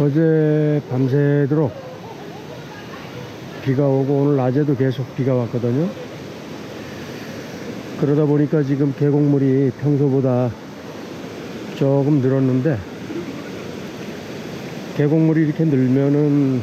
어제 밤새도록 비가 오고 오늘 낮에도 계속 비가 왔거든요. 그러다 보니까 지금 계곡물이 평소보다 조금 늘었는데 계곡물이 이렇게 늘면은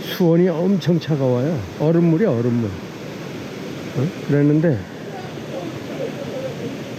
수온이 엄청 차가워요. 얼음물이야 얼음물. 어? 그랬는데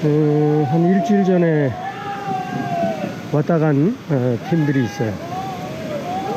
어, 한 일주일 전에 왔다 간 어, 팀들이 있어요.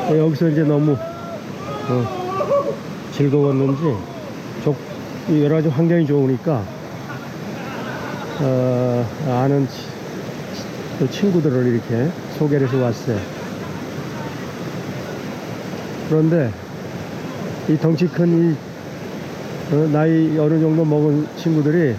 어, 여기서 이제 너무 어, 즐거웠는지 조, 이 여러 가지 환경이 좋으니까 어, 아는 치- 또 친구들을 이렇게 소개를 해서 왔어요. 그런데 이 덩치 큰 이, 어, 나이 어느 정도 먹은 친구들이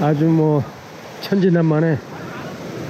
아주 뭐 천진난만해.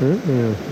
응? 응.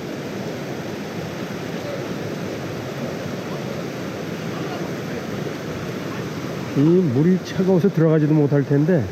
이 물이 차가워서 들어가지도 못할 텐데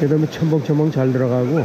그 다음에 첨벙첨벙 잘 들어가고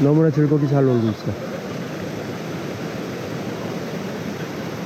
너무나 즐겁게 잘 놀고 있어.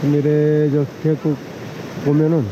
미래 저 계곡 보면은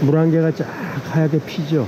물안개가 쫙 하얗게 피죠.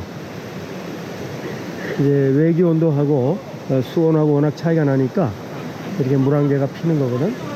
이제 외기 온도하고 어, 수온하고 워낙 차이가 나니까 이렇게 물안개가 피는 거거든.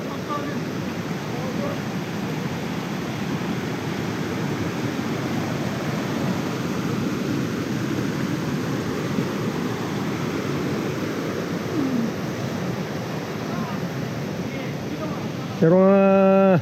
재롱아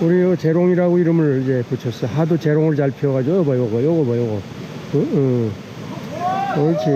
우리 요 재롱이라고 이름을 이제 붙였어. 하도 재롱을 잘 피워가지고 요거 봐 요거 요거 봐 요거. 응, 응. 옳지.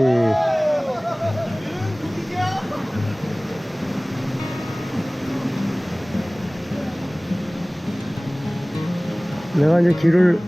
내가 이제 길을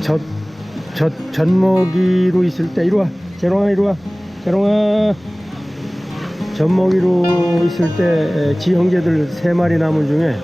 젖, 젖, 젖먹이로 있을 때 이리 와. 재롱아 이리 와. 재롱아 젖먹이로 있을 때 지 형제들 세 마리 남은 중에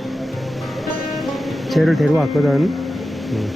쟤를 데려왔거든. 음.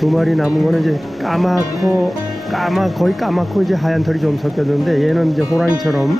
두 마리 남은 거는 이제 까맣고 까마 거의 까맣고 이제 하얀 털이 좀 섞였는데 얘는 이제 호랑이처럼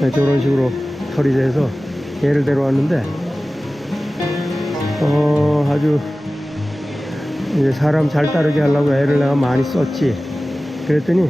네, 저런 식으로 털이 돼서 얘를 데려왔는데 어 아주 이제 사람 잘 따르게 하려고 애를 내가 많이 썼지. 그랬더니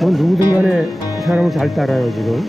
뭐 누구든 간에 사람을 잘 따라요 지금.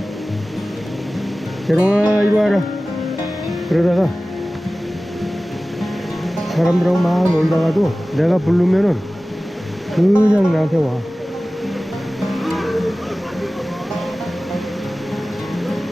재롱아 이리 와라. 그러다가 사람들하고 막 놀다가도 내가 부르면은 그냥 나한테 와.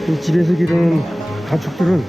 이 집에서 기르는 가축들은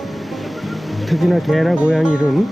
특히나 개나 고양이 이런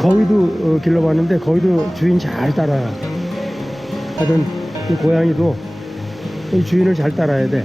거위도 어, 길러봤는데 거위도 주인 잘 따라요. 하여튼 이 고양이도 이 주인을 잘 따라야 돼.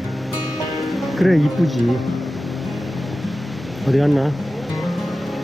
그래 이쁘지. 어디 갔나?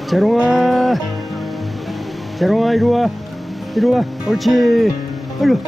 재롱아, 재롱아 이리 와, 이리 와. 옳지. 얼른.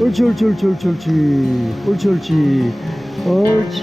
옳지, 옳지, 옳지, 옳지, 옳지, 옳지, 옳지, 옳지.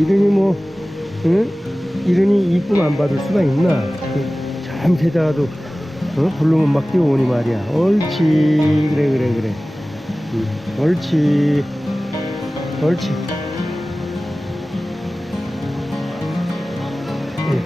이런이 뭐, 응? 이런이 이쁨 안 받을 수가 있나? 참 세다가도 어? 부르면 막 뛰어오니 말이야. 옳지, 그래, 그래, 그래. 응. 옳지. 옳지. 예.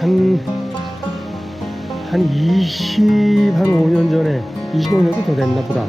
한, 한 20, 한 5년 전에, 25년도 더 됐나 보다.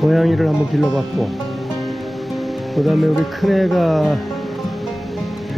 고양이를 한번 길러봤고, 그 다음에 우리 큰애가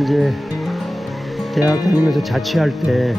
이제 대학 다니면서 자취할 때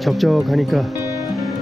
적적하니까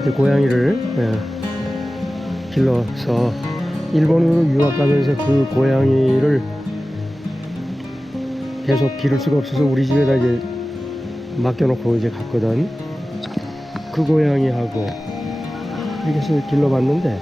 이제 고양이를 예, 길러서 일본으로 유학 가면서 그 고양이를 계속 기를 수가 없어서 우리 집에다 이제 맡겨놓고 이제 갔거든. 그 고양이하고 이렇게 해서 길러봤는데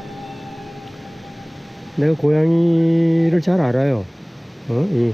내가 고양이를 잘 알아요. 어? 이,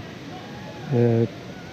에,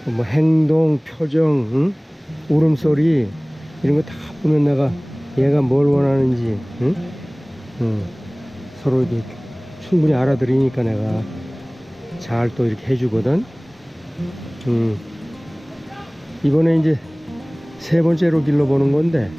뭐 행동, 표정, 응? 울음소리 이런 거 다 보면 내가 얘가 뭘 원하는지 응? 응. 서로 이렇게 충분히 알아들으니까 내가 잘 또 이렇게 해주거든. 음. 이번에 이제 세 번째로 길러보는 건데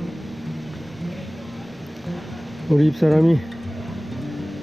우리 집사람이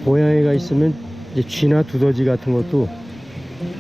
고양이가 있으면 이제 쥐나 두더지 같은 것도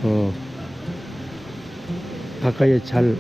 어 가까이에 잘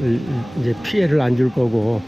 이제 피해를 안 줄 거고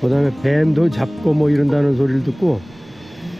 그 다음에 뱀도 잡고 뭐 이런다는 소리를 듣고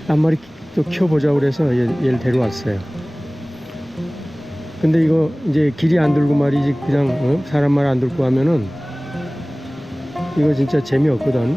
한 마리 또 키워보자 그래서 얘, 얘를 데려왔어요. 근데 이거 이제 길이 안 들고 말이지 그냥 어? 사람 말안 듣고 하면은 이거 진짜 재미없거든.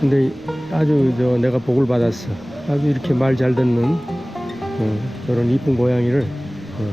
근데 아주 저 내가 복을 받았어. 아주 이렇게 말 잘 듣는 어, 그런 이쁜 고양이를 어,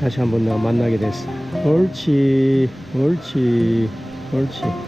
다시 한번 내가 만나게 됐어. 옳지, 옳지, 옳지.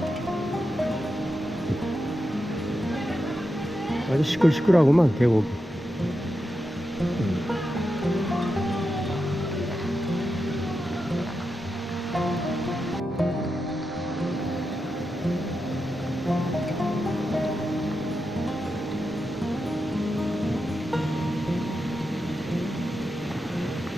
아주 시끌시끌하구만 계곡이.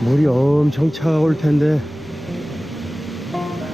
물이 엄청 차가울 텐데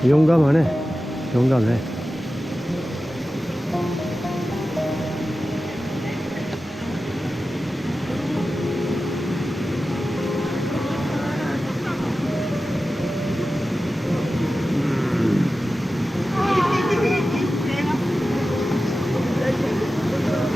용감하네 용감해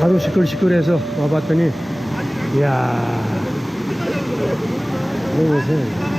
하도 시끌시끌해서 와봤더니 이야. 보세요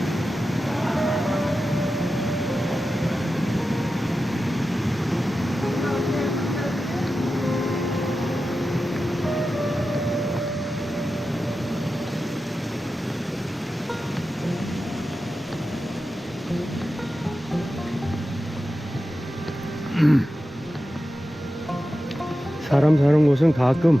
사람 사는 곳은 가끔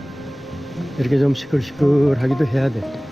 이렇게 좀 시끌시끌하기도 해야 돼.